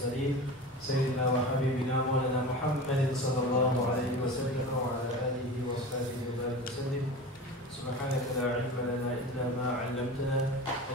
المرسلين سيدنا وحبيبنا مولانا محمد صلى الله عليه وسلم وعلى آله وصحبه وبارك وسلم. سبحانك لا علم لنا إلا ما علمتنا.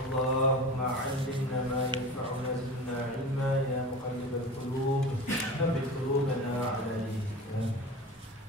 اللهم علمنا ما ينفعنا زدنا علما. يا مقلب القلوب ثبت قلوبنا على دينك.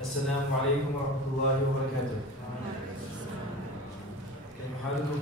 السلام عليكم ورحمة الله وبركاته. كيف حالكم؟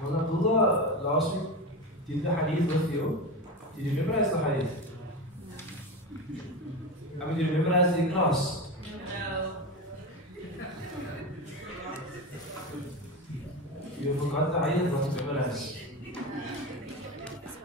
Well, Abdullah, last week did the hadith with you. Did you memorize the hadith? I mean, did you memorize the class? You forgot the hadith not to memorize.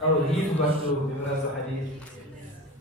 Oh, he forgot to memorize the hadith.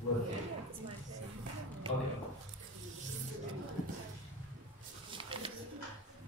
With you. Okay.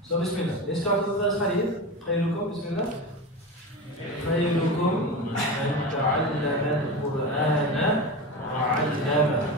So, Bismillah. Let's start with the first hadith. خيركم Bismillah. خيركم من تعلم القرآن وعلمه.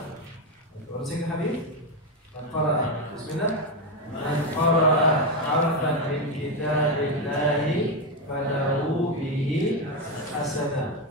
What is it, حبيب؟ من قرأ بسم الله من قرأ حرفا من كتاب الله فله به حسنة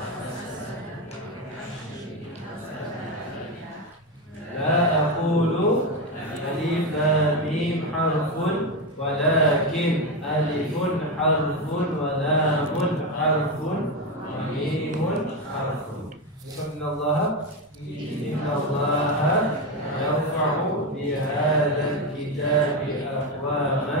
أقواما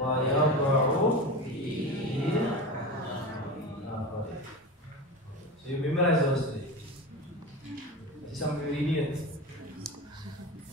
ويضع به آخرين. So you memorize those three. Some reading it.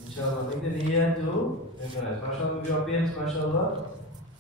Inshallah, make the niyyah to memorize. MashaAllah, with your parents, MashaAllah.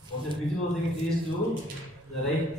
What a beautiful thing it is to narrate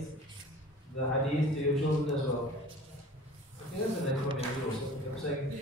the hadith to your children as well. Okay, that's a nice one memory also. I'm saying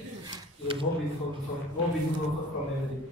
it was more beautiful from more beautiful from memory.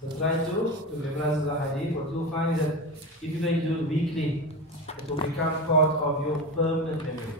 So try to, to memorize the hadith. What you'll find that if you're going do it weekly, it will become part of your permanent memory.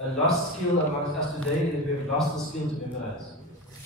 A lost skill amongst us today is we have lost the skill to memorize.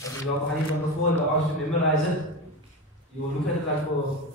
As example, hadith number four, I ask you to memorize it, you will look at it like for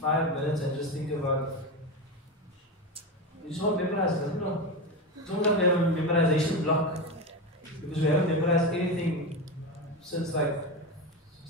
five minutes and just think about you just won't memorize it, no. It's almost we have a memorization block. Because we haven't memorized anything since like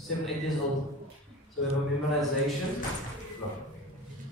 seven, eight years old. So we have a memorization block.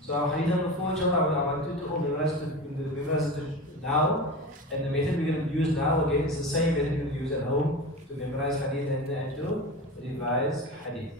So our hadith number four, inshallah, I want you to all memorize it, memorize it now. And the method we're going to use now again is the same method we're going to use at home to memorize hadith and, and to revise hadith.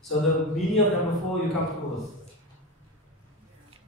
So the meaning of number four you're comfortable with.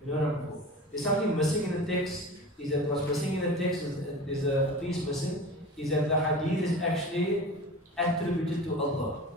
You know number four. There's something missing in the text. Is that what's missing in the text is there's a piece missing. Is that the hadith is actually attributed to Allah.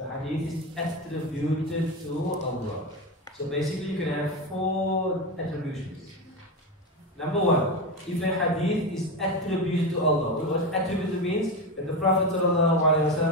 The hadith is attributed to Allah. So basically, you can have four attributions. Number one, if a hadith is attributed to Allah, what attributed means that the Prophet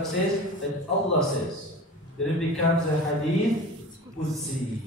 says that Allah says, then it becomes a hadith qudsi.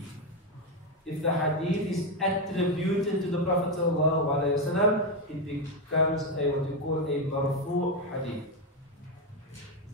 If the hadith is attributed to the Prophet ﷺ, it becomes a what we call a marfu hadith.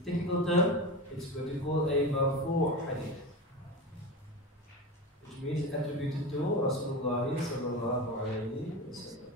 Technical term, it's what we call a marfu hadith. Which means attributed to Rasulullah sallallahu alayhi wa sallam.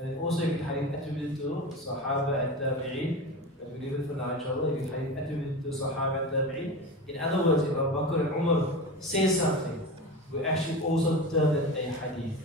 And also you can hadith attributed to Sahaba and Tabi'een. But we leave it for now inshallah. You can hadith attributed to Sahaba and Tabi'een. In other words, if Abu Bakr and Umar say something, we actually also term it a hadith.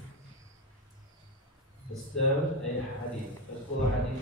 A hadith. It's called a hadith.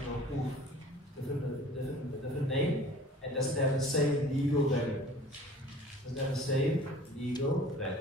Different, name and doesn't have the same legal value. Doesn't have the same legal value.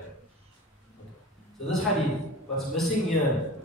So this hadith, what's missing here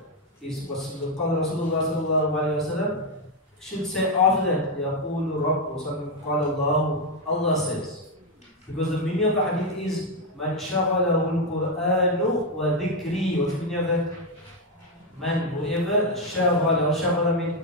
is what's قال Rasulullah sallallahu alayhi wa sallam should say after that يقول رب something قال الله Allah says because the meaning of the hadith is من شغله القرآن وذكري what's the meaning of that Man, whoever shall or shaghala mean?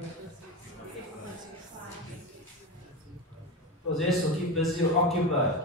Possess or keep busy or occupied.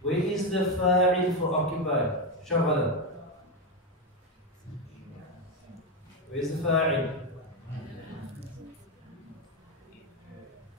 Where is the fa'il for occupied? Shaghala. Where is the fa'il?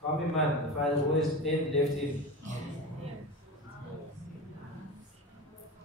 Can't be man, the fa'il always dead left him.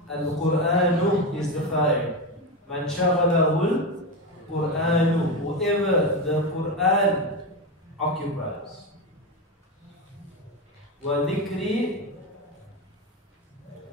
Al-Qur'an is the fa'il. Man shaghalahu al-Qur'anu. Whoever the Qur'an occupies. Dhikri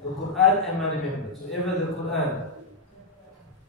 the Quran and my remembrance. Whoever the Quran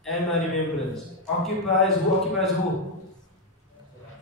and my remembrance occupies, who occupies who?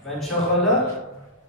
Man shaghala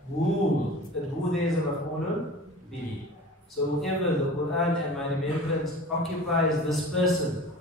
who. That who there is a maf'ulun bihi. So whoever the Quran and my remembrance occupies this person,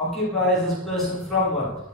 occupies this person from what?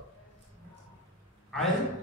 An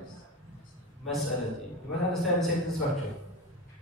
mas'alati. You must understand the sentence structure.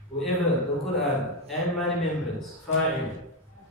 Whoever the Quran and my remembrance, fa'il,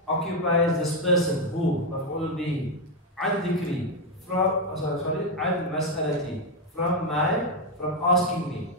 occupies this person who, maf'ul bihi, an dhikri, from, oh, sorry, sorry, an from my, from asking me.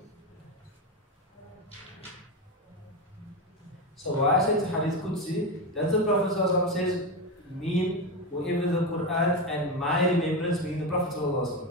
So why I said Hadith Qudsi, does the Prophet says mean whoever the Quran and my remembrance mean the Prophet.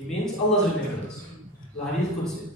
He means Allah's remembrance. The Hadith Qudsi.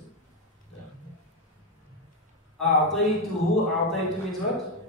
A'ataytuhu, A'ataytu means what?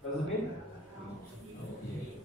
What does it mean?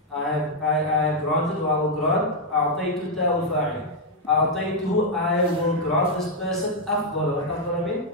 I have, I, I have granted or I will grant A'ataytu ta'al fa'i A'ataytuhu, I will grant this person afdala. What afdala mean?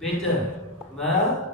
Better. Ma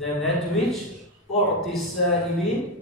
than that which U'ti sa'imin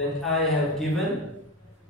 that I have given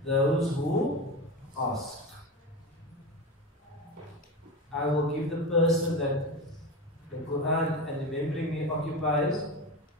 those who ask. I will give the person that the Quran and remembering me occupies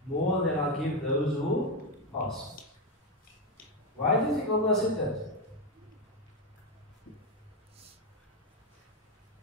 more than I'll give those who ask. Why do you think Allah said that?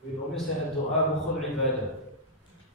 We normally say dua ibadah.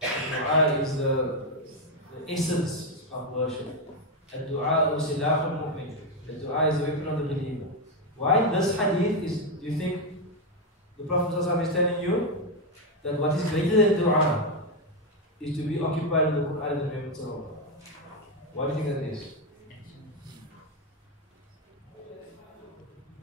Dua is the, the essence of worship. Dua silahul mu'min. The dua is the weapon of the believer. Why this hadith is, do you think the Prophet is telling you that what is greater than dua is to be occupied with the Quran and the remembrance of Allah? Why do you think that is?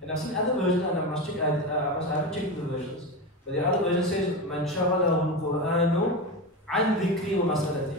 And I've seen other versions, and I must check, I, I, must, I haven't checked the versions, but the other version says, Man shaghalahu al-Qur'anu an dhikri wa masalati.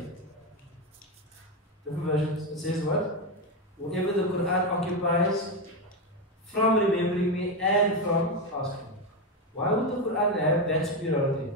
Different versions. It says what? Whatever the Quran occupies from remembering me and from asking. Why would the Quran have that superiority?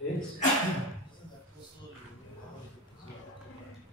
It's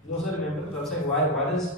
you also remember, I'm saying why why does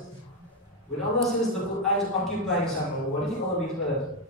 when Allah says the Quran is occupying someone, what do you think Allah means by that?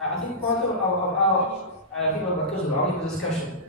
I think part of, of, of our, uh, I think what goes wrong in the discussion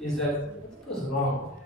is that what goes wrong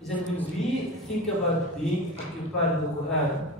is that when we think about being occupied in the Quran,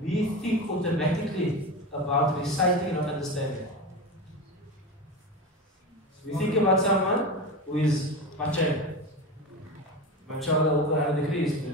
we think automatically about reciting and understanding. We think about someone who is baca. Mashallah, Quran decrees.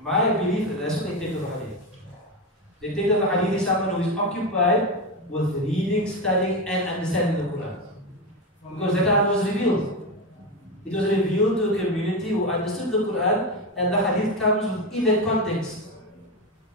My belief is that's what they take of the hadith. They take of the hadith is someone who is occupied with reading, studying, and understanding the Quran. Because that was revealed. It was revealed to a community who understood the Quran, and the hadith comes within that context.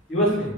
You with me?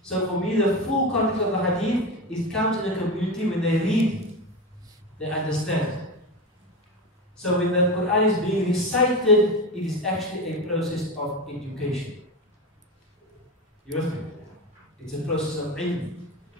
So for me, the full context of the hadith it comes in a community when they read, they understand. So when the Quran is being recited, it is actually a process of education. You with me? It's a process of ilm.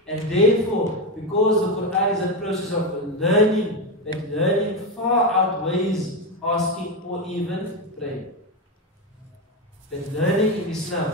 And therefore, because the Quran is a process of learning, that learning far outweighs asking or even praying. That learning in Islam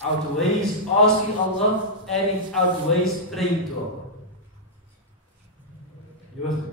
outweighs asking Allah and it outweighs praying to Allah. You with?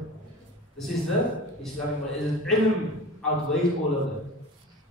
This is the Islamic model. Ilm outweighs all of them.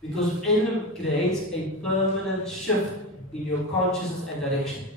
Because ilm creates a permanent shift in your consciousness and direction.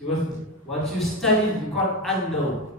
With? Once you study, you can't unknow.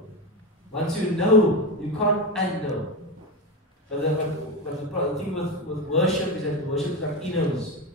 Once you know, you can't unknow. But the, but the, thing with, with worship is that worship is like enos.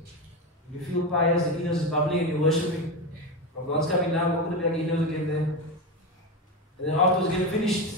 You feel pious, the enos is bubbling and you're worshipping. Ramadan's coming now, we're going to be like enos again there. And then afterwards, get finished.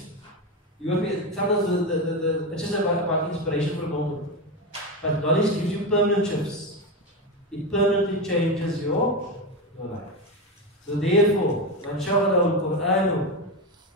You will be sometimes the, the, the, the, it's just about, about inspiration for a moment. But knowledge gives you permanent shifts. It permanently changes your, your life. So therefore, shaghalahu al-Qur'anu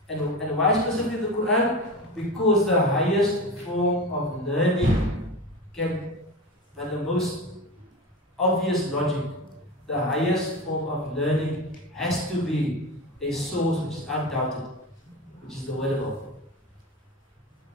and, and why specifically the Quran? Because the highest form of learning can and the most obvious logic, the highest form of learning has to be a source which is undoubted, which is the word of God.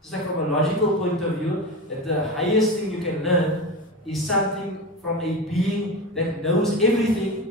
Just like from a logical point of view, that the highest thing you can learn is something from a being that knows everything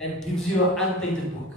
and gives you an untainted book.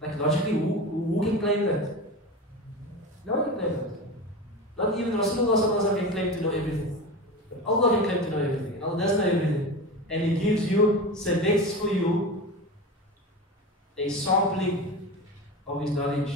Like logically, who, who can claim that? No one can claim that. Not even Rasulullah can claim to know everything. But Allah can claim to know everything. Allah does know everything. And He gives you, selects for you a sampling of His knowledge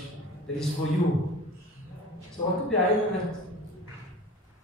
that is for you. So what could be higher than that?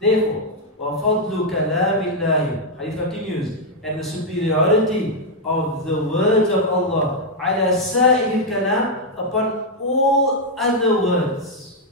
Therefore, وَفَضْلُ كَلَامِ اللَّهِ Hadith continues, and the superiority of the words of Allah على سائر الكلام upon all other words.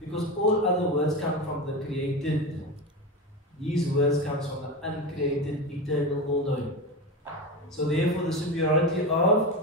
Because all other words come from the created. These words come from the uncreated, eternal, all-knowing. So therefore the superiority of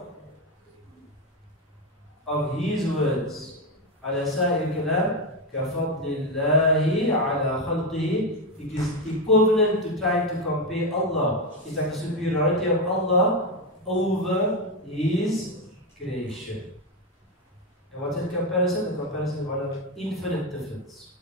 of his words على سائر الكلام كفضل الله على خلقه it is equivalent to trying to compare Allah. It's like the superiority of Allah over His creation. And what's the comparison? The comparison is one of infinite difference.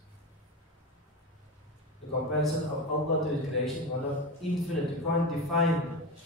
The comparison of Allah to His creation is one of infinite. You can't define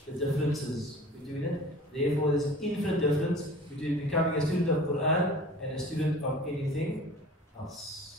the differences between it. Therefore, there's infinite difference between becoming a student of Quran and a student of anything else.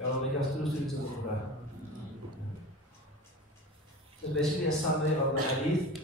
Quran. So basically a summary of the hadith.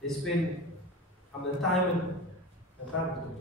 They spend on the time the time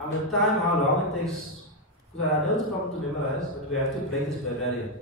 on the time how long it takes because I know it's problem to memorize, but we have to break this barrier.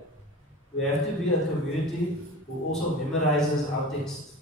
We have to be a community who also memorizes our text.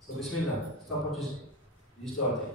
So Bismillah, stop what you started.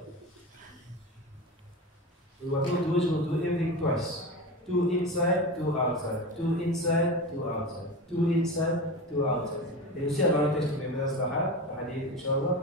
We want to do is we'll do everything twice. Two inside, two outside. Two inside, two outside. Two inside, two outside. And you إن شاء الله أنا تشتم من الصحة الحديث إن شاء inshallah.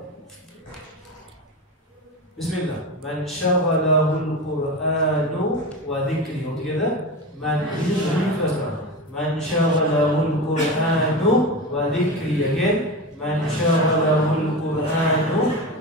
بسم الله من شغله القرآن وذكري altogether من من شغله القرآن وذكري again من شغله القرآن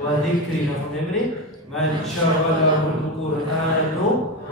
وذكري from memory من شغله القرآن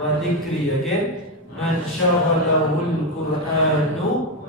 وذكري again. من شغله القرآن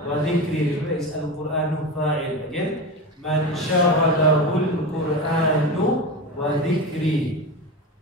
وذكري. is القرآن فاعل again. من شغله القرآن وذكري.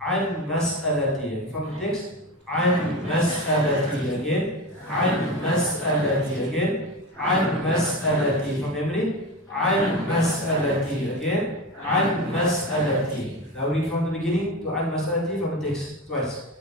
عن مسألتي. From text. عن مسألتي again. عن مسألتي again. عن مسألتي. From memory. عن مسألتي again. عن مسألتي. Now read from the beginning to Al Masalati from the text twice.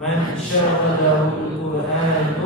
من شغله القرآن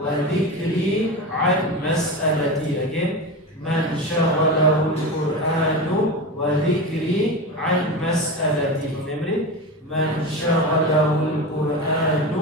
وذكري عن مسألتي again من شغله القرآن وذكري عن مسألتي memory من شغله القرآن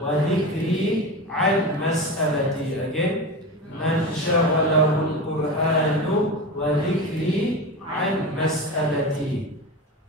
وذكري عن مسألتي again من شغله القرآن وذكري عن مسألتي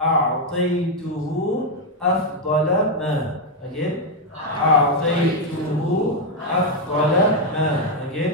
أعطيته أفضل ما. Again. أعطيته أفضل ما. Again.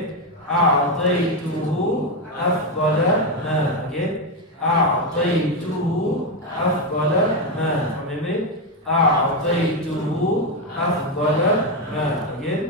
أعطيته أفضل ما. Again. أعطيته أفضل ما. Remember? أعطيته أفضل ما. Again.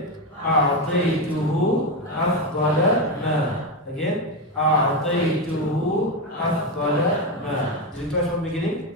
أعطيته أفضل ما. Again. أعطيته أفضل ما the beginning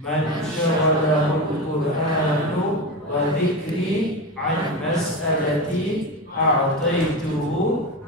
من شغله القرآن وذكري عن مسألتي أعطيته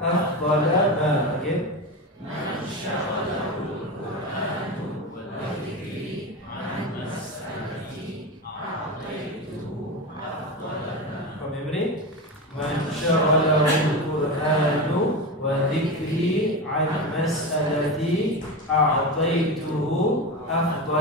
أفضل ما من شغله القرآن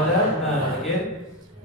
شغل ماهر.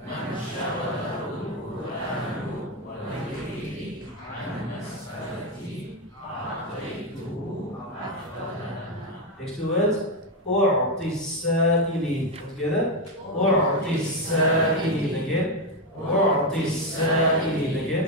من شغله القرآن وغيره عن مسألة أعطيته أفضلها Next words. أعطي السائلين together. أعطي السائلين again. أعطي السائلين again.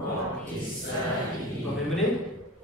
أعطي السائلين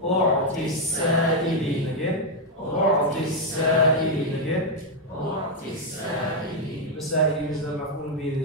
أعطي السائل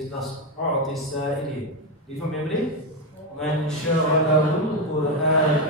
النصب أعطي السائلين. يفهم يا ابني؟ من شغله القرآن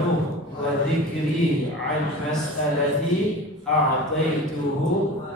وذكري عن مسألتي أعطيته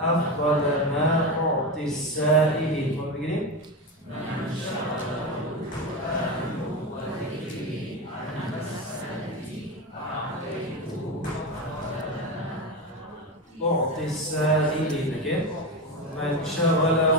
أفضل ما أعطي السائل فهم من شغله القرآن وذكري عن مسألتي أعطيته أفضل ما أعطي السائل من شغله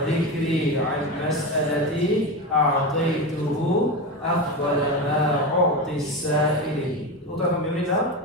وذكري عن مسألتي أعطيته أفضل ما أعطي السائلين. At memory now.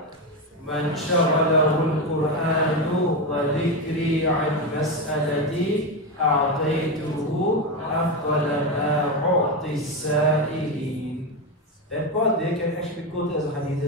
من شغله القرآن وذكري عن مسألتي أعطيته أفضل ما أعطي السائلين. That part there can actually be quoted as a hadith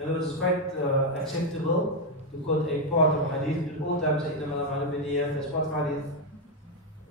other words, it's quite uh, acceptable to quote a part of hadith. In all times, إنما الأعمال بالنيات, there's part of hadith.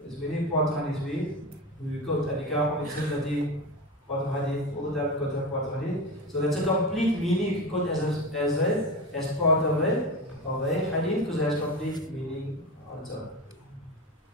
There's many parts of hadith we, we quote النكاح من سنتي, part of hadith. All the time we quote a part of hadith. So that's a complete meaning you can quote as a, as a as part of a of a hadith because it has complete meaning on its own.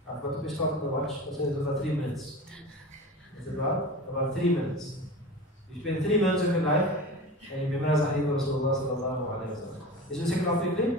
I've got to be starting the watch. Let's say it's about three minutes. It's about about three minutes. You spend three minutes of your life and you memorize the hadith of Rasulullah sallallahu alayhi wa sallam. Is the second half quickly?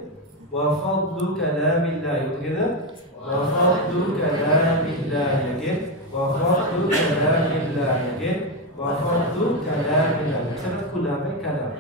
وَفَضْلُ كَلَامِ اللَّهِ You together? وَفَضْلُ كَلَامِ اللَّهِ Again. وَفَضْلُ كَلَامِ اللَّهِ Again. وَفَضْلُ كَلَامِ اللَّهِ Except كلام كلام.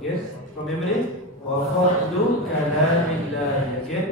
Again. From memory. وَفَضْلُ كَلَامِ اللَّهِ Again.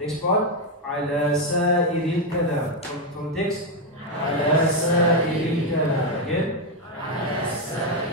Next part. على سائر الكلام. From, from text. على سائر الكلام. Again. From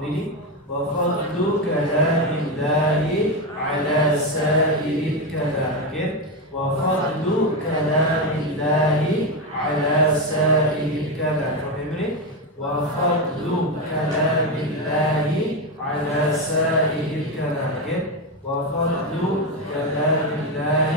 reading وفضل كلام الله على سائر الكلام again وفضل كلام الله على سائر الكلام from memory وفضل كلام الله على سائر الكلام again وفضل كلام الله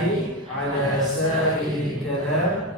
على سائر الكلام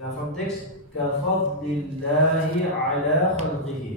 Now from text كفضل الله على خلقه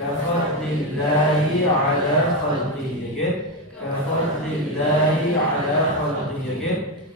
كفضل الله على خلقه. كفضل الله على خلقه.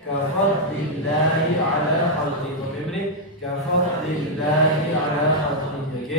كفضل الله على خلقه. from memory كفضل الله على خلقه.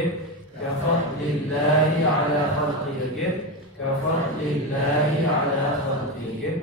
كفضل الله على خلقه. again كفضل الله على خلقه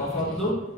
وفضل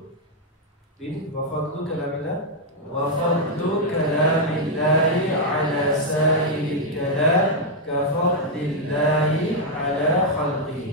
وفضل كلام الله. وفضل كلام الله على سائر الكلام كفضل الله على خلقه.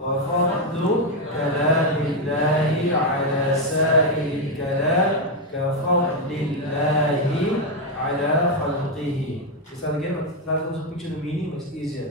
وفضل كلام الله على سائر الكلام كفضل الله على خلقه. Start again, but let's also picture the meaning, it's easier.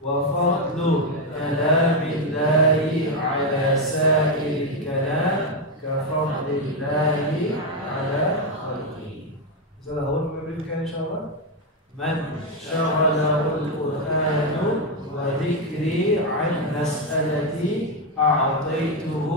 وفضل كلام الله على سائر الكلام كفضل الله على خلقه. That the whole memory we can inshallah? من شغله القرآن وذكري عن مسألتي أعطيته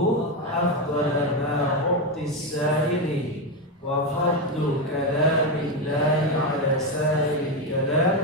أفضل ما أعطي السائلين وفضل كلام الله على سائر الكلام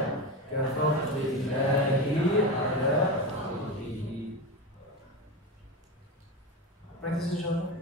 كفضل الله على خلقه. Practice inshallah.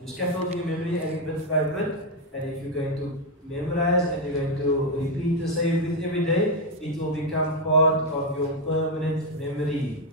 You're scaffolding your memory and bit by bit, and if you're going to memorize and you're going to repeat the same bit every day, it will become part of your permanent memory.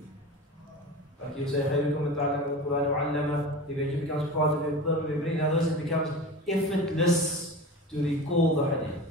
Like you say, Khayrukum al eventually becomes part of your permanent memory. In other words, it becomes effortless to recall the hadith.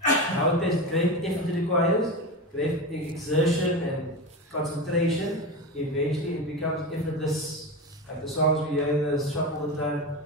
How great effort it requires, great exertion and concentration, eventually it becomes effortless. The songs we hear, the all the time.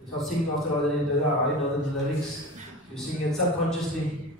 You start singing after all, you do, ah, I know the lyrics. You sing it subconsciously.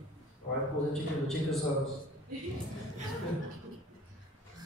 Or I call the chicken, the chicken songs. you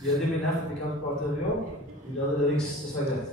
hear them enough, it becomes part of your you know the lyrics just like that.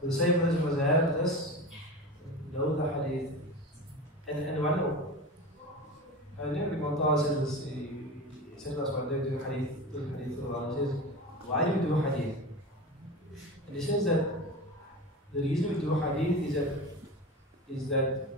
So the same you must have this, know the hadith. And, and one. I never think Mu'tah said this, he, said to us one day, do hadith, do hadith for a while. He says, why do you do hadith? And he says that the reason we do hadith is that is that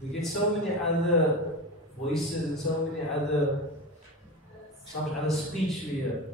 we get so many other voices and so many other so much other speech we hear.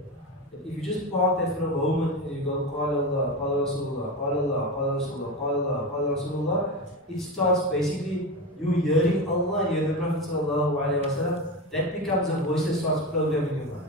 That if you just park that for a moment and you go Qala Allah, Qala Rasulullah, Qala Allah, Qala Rasulullah, Qala Allah, Qala Rasulullah, it starts basically you hearing Allah and hearing the Prophet Wasallam, that becomes a voice that starts programming your mind.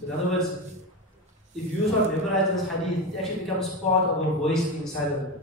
So in other words, if you start memorizing this hadith, it actually becomes part of a voice inside of you.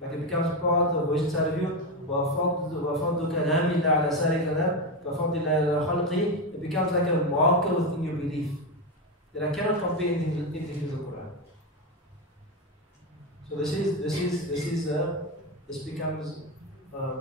Like it becomes part of a voice inside of you. وفضل كلام الله على سائر كلام كفضل الله على خلقه it becomes like a marker within your belief that I cannot compare anything, anything to the Quran. So this is this is this is uh, this becomes uh,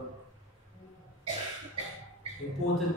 important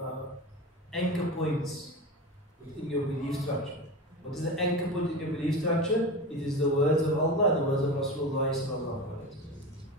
uh, anchor points within your belief structure. What is the anchor point in your belief structure? It is the words of Allah, the words of Rasulullah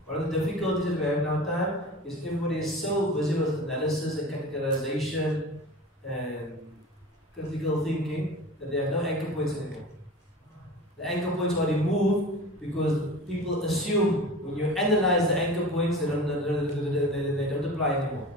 One of the difficulties that we have in our time is everybody is so busy with analysis and categorization and critical thinking that they have no anchor points anymore. The anchor points are removed because people assume when you analyze the anchor points, they don't, they, they don't apply anymore.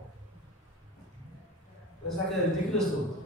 That's like a ridiculous thought.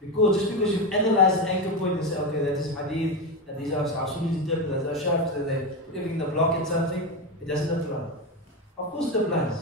Because just because you've analyzed the anchor point and say, okay, that is hadith, and these are Sunnis interpreters, these are Shafis, and they put everything in the block and something, it doesn't apply. Of course it applies.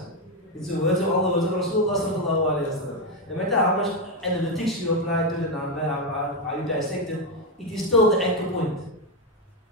It's the words of Allah, words of Rasulullah sallallahu No matter how much analytics you apply to it and how, how you dissect it, it is still the anchor point.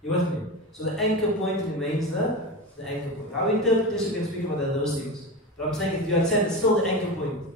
You with me? So the anchor point remains the, the anchor point. How interpreters can speak about those things. But I'm saying if you accept it's still the anchor point.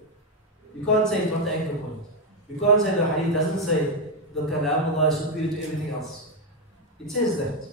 You can't say it's not the anchor point. You can't say the hadith doesn't say the kalamullah is superior to everything else. It says that.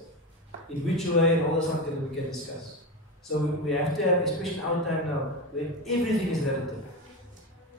In which way and all the stuff that we can discuss. So we, we have to have, especially our time now, where everything is relative.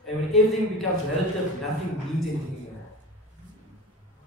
And when everything becomes relative, nothing means anything anymore.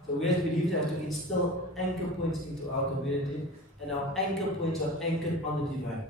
So we as believers have to instill anchor points into our community, and our anchor points are anchored on the divine.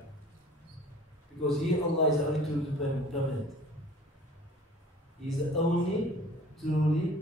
Because here Allah is the only truly permanent. Is the only truly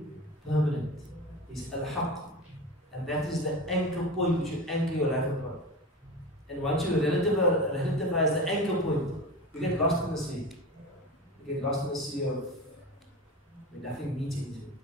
permanent. He's al-haq. And that is the anchor point which you anchor your life upon. And once you relativize the anchor point, you get lost in the sea. You get lost in the sea of nothing means anything.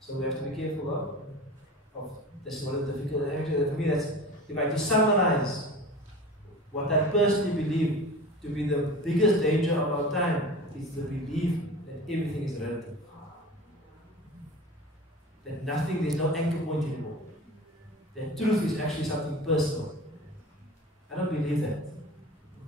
So we have to be careful of, of this is one of the difficult actually for me that's if I just summarize what I personally believe to be the biggest danger of our time is the belief everything is relative. That nothing, there's no anchor point anymore. That truth is actually something personal. I don't believe that.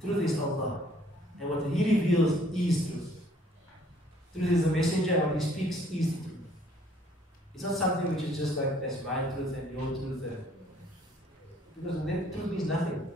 Truth is Allah. And what He reveals is truth. Truth is the messenger, and what He speaks is truth. It's not something which is just like, that's my truth and your truth. And, because then truth means nothing.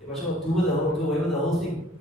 You must do, with the whole, do away with the whole thing.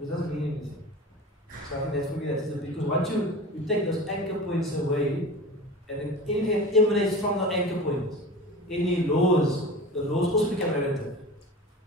It doesn't mean anything. So I think that's for me, that is the, because once you, you take those anchor points away, and then anything emanates from the anchor point, any laws, the laws also become relative.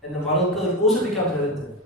And the moral code also becomes relative.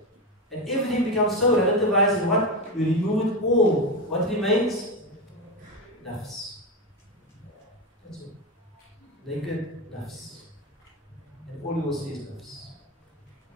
And everything becomes so relativized and what? We remove it all. What remains? Nafs. That's all. Naked nafs. And all you will see is nafs.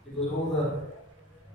Because all the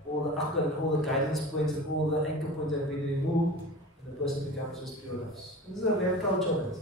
all the aql and all the guidance points and all the anchor points have been removed, and the person becomes just pure nafs. This is a very culture of.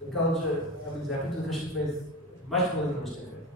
The culture, I mean, happened to the Christian faith much more than the Christian faith.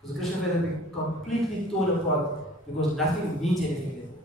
Because the Christian faith has been completely torn apart because nothing means anything anymore.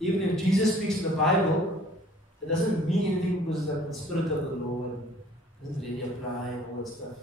Even if Jesus speaks in the Bible, it doesn't mean anything because it's the spirit of the law and doesn't really apply and all that stuff.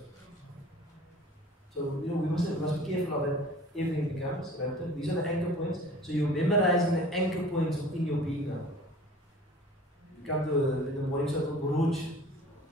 So you know we must, we must be careful of it. Everything becomes relative. These are the anchor points. So you're memorizing the anchor points in your being now. You come to the morning circle, Buruj,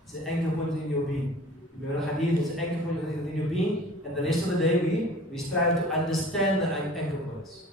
it's an anchor point in your being. You remember Hadith, it's an anchor point in your being. And the rest of the day, we, we strive to understand the anchor points.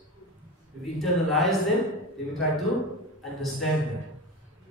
We internalize them, then we try to understand them.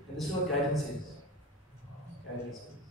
And this is what guidance is. Guidance is.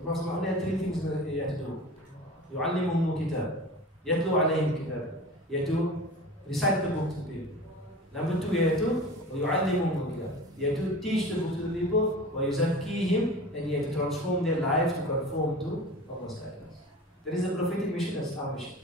The Prophet only had three things that he had to do. يعلمهم الكتاب يتلو عليهم الكتاب he had to recite the book to the people number two he had to ويعلمهم الكتاب he had to teach the book to the people ويزكيهم and he had to transform their lives to conform to Allah's guidance there is a prophetic mission as our mission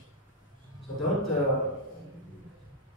so don't uh,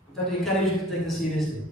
I'm trying to encourage you to take this seriously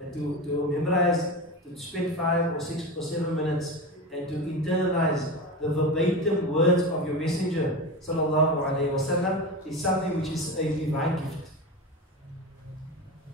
and to, to memorize to spend five or six or seven minutes and to internalize the verbatim words of your messenger wasallam is something which is a divine gift.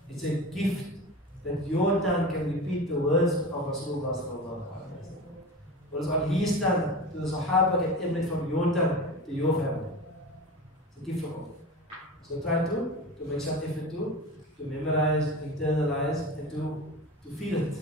It's a gift that your tongue can repeat the words of Rasulullah. Whereas on his tongue to the Sahaba can emanate from your tongue to your family. It's a gift from Allah. So try to to make some effort to to memorize, internalize, and to to feel it,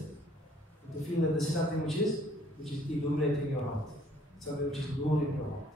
and to feel that this is something which is which is illuminating your heart, something which is nur in your heart.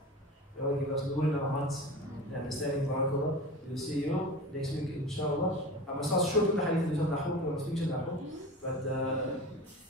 God give us nur in our hearts and understanding barakallah. We'll see you next week inshallah. I must not short the hadith in Nahu, I must speak Nahu, but uh,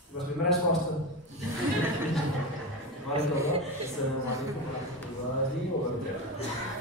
you must memorize faster. barakallah. Assalamu alaikum wa rahmatullahi wa barakatuh.